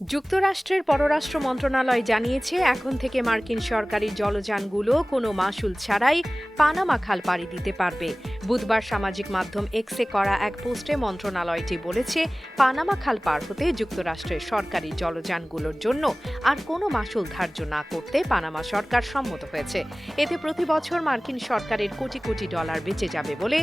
যুক্তরাষ্ট্রের পররাষ্ট্র মন্ত্রণালয় জানিয়েছে, এখন থেকে মার্কিন সরকারি জলযানগুলো কোনো মাসুল ছাড়াই পানামা খাল পাড়ি দিতে পারবে। বুধবার সামাজিক মাধ্যম এক্সে করা এক পোস্টে মন্ত্রণালয়টি বলেছে, পানামা খাল পার হতে যুক্তরাষ্ট্রের সরকারি জলযানগুলোর জন্য আর কোনো মাসুল ধার্য না করতে পানামা সরকার সম্মত হয়েছে। এতে প্রতি বছর মার্কিন সরকারের কোটি কোটি ডলার বেঁচে যাবে বলে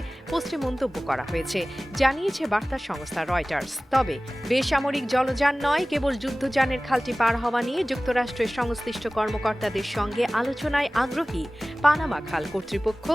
পোস্টে মন্তব্য করা হয়েছে। জানিয়েছে বার্তা সংস্থা রয়টার্স। তবে বেসামরিক জলযান নয়, কেবল যুদ্ধযানের খালটি পার হওয়া নিয়ে যুক্তরাষ্ট্রের সংশ্লিষ্ট কর্মকর্তাদের সঙ্গে আলোচনায় আগ্রহী পানামা খাল কর্তৃপক্ষ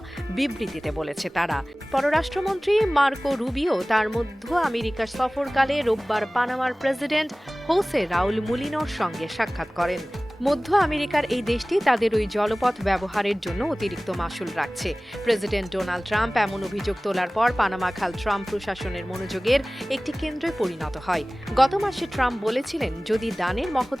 বিবৃতিতে বলেছে তারা। পররাষ্ট্রমন্ত্রী মার্কো রুবিও তার মধ্য আমেরিকার সফরকালে রোববার পানামার প্রেসিডেন্ট হোসে রাউল মুলিনোর সঙ্গে সাক্ষাৎ করেন। মধ্য আমেরিকার এই দেশটি তাদের ওই জলপথ ব্যবহারের জন্য অতিরিক্ত মাসুল রাখছে। প্রেসিডেন্ট ডোনাল্ড ট্রাম্প এমন অভিযোগ তোলার পর পানামা খাল ট্রাম্প প্রশাসনের মনোযোগের একটি কেন্দ্রে পরিণত হয়। গত মাসে ট্রাম্প বলেছিলেন, যদি দানের মহৎ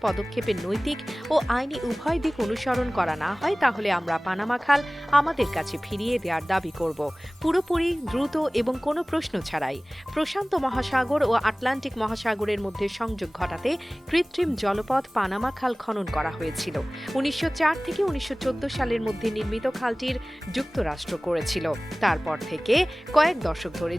পদক্ষেপে নৈতিক ও আইনি উভয় দিক অনুসরণ করা না হয়, তাহলে আমরা পানামা খাল আমাদের কাছে ফিরিয়ে দেওয়ার দাবি করব। পুরোপুরি দ্রুত এবং কোনো প্রশ্ন ছাড়াই। প্রশান্ত মহাসাগর ও আটলান্টিক মহাসাগরের মধ্যে সংযোগ ঘটাতে কৃত্রিম জলপথ পানামা খাল খনন করা হয়েছিল। উনিশশো চার থেকে উনিশশো চোদ্দ সালের মধ্যে নির্মিত খালটির যুক্তরাষ্ট্র করেছিল। তারপর থেকে কয়েক দশক ধরে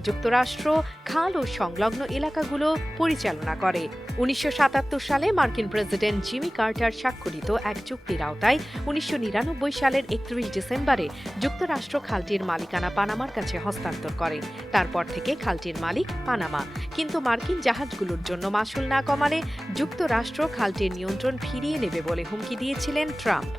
যুক্তরাষ্ট্র খাল ও সংলগ্ন এলাকাগুলো পরিচালনা করে। উনিশশো সাতাত্তর সালে মার্কিন প্রেসিডেন্ট জিমি কার্টার স্বাক্ষরিত এক চুক্তির আওতায় উনিশশো নিরানব্বই সালের একত্রিশ ডিসেম্বরে যুক্তরাষ্ট্র খালটির মালিকানা পানামার কাছে হস্তান্তর করে। তারপর থেকে খালটির মালিক পানামা। কিন্তু মার্কিন জাহাজগুলোর জন্য মাসুল না কমালে যুক্তরাষ্ট্র খালটির নিয়ন্ত্রণ ফিরিয়ে নেবে বলে হুমকি দিয়েছিলেন ট্রাম্প।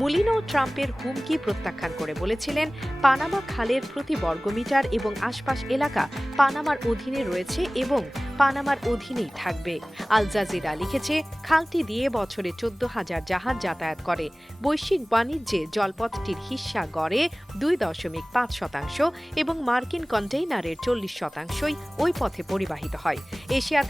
মুলিনো ট্রাম্পের হুমকি প্রত্যাখ্যান করে বলেছিলেন, পানামা খালের প্রতি বর্গমিটার এবং আশপাশ এলাকা পানামার অধীনে রয়েছে এবং পানামার অধীনেই থাকবে। আল জাজিরা লিখেছে, খালটি দিয়ে বছরে চোদ্দ হাজার জাহাজ যাতায়াত করে। বৈশ্বিক বাণিজ্যে জলপথটির হিস্সা গড়ে দুই দশমিক পাঁচ শতাংশ এবং মার্কিন কন্টেইনারের চল্লিশ শতাংশই ওই পথে পরিবাহিত হয়। এশিয়া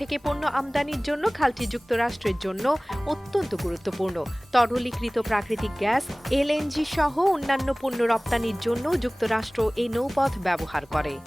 থেকে পণ্য আমদানির জন্য খালটি যুক্তরাষ্ট্রের জন্য অত্যন্ত গুরুত্বপূর্ণ। তরলীকৃত প্রাকৃতিক গ্যাস, এলএনজি সহ অন্যান্য পণ্য রপ্তানির জন্য যুক্তরাষ্ট্র এই নৌপথ ব্যবহার করে।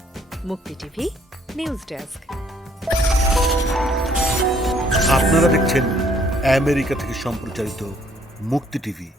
মুক্তি টিভি, নিউজ ডেস্ক। আপনারা দেখছেন আমেরিকা থেকে সম্প্রচারিত মুক্তি টিভি।